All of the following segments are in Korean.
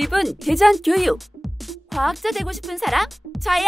1분 대전 교육. 과학자 되고 싶은 사람? 저요.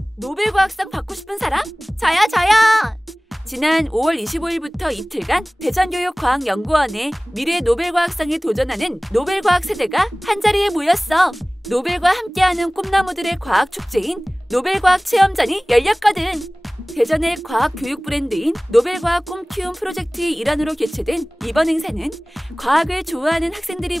노벨 과학상 받고 싶은 사람? 저요, 저요. 지난 5월 25일부터 이틀간 대전교육과학연구원에 미래 노벨과학상에 도전하는 노벨과학 세대가 한자리에 모였어. 노벨과 함께하는 꿈나무들의 과학 축제인 노벨과학 체험전이 열렸거든. 대전의 과학 교육 브랜드인 노벨과학 꿈 키움 프로젝트의 일환으로 개최된 이번 행사는 과학을 좋아하는 학생들이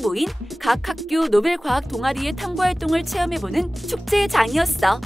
모인 각 학교 노벨과학 동아리의 탐구 활동을 체험해보는 축제의 장이었어.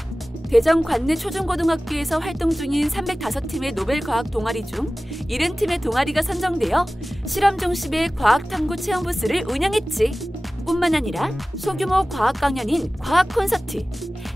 대전 관내 초중고등학교에서 활동 중인 305팀의 노벨과학 동아리 중 70팀의 동아리가 선정되어 실험 중심의 과학 탐구 체험 부스를 운영했지. 뿐만 아니라 소규모 과학 강연인 과학 콘서트,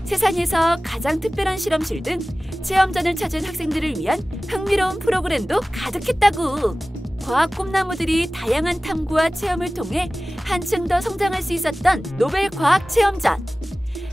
세상에서 가장 특별한 실험실 등 체험전을 찾은 학생들을 위한 흥미로운 프로그램도 가득했다고. 과학 꿈나무들이 다양한 탐구와 체험을 통해 한층 더 성장할 수 있었던 노벨 과학 체험전.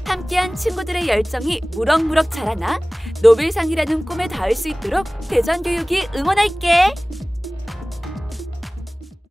함께한 친구들의 열정이 무럭무럭 자라나 노벨상이라는 꿈에 닿을 수 있도록 대전 교육이 응원할게.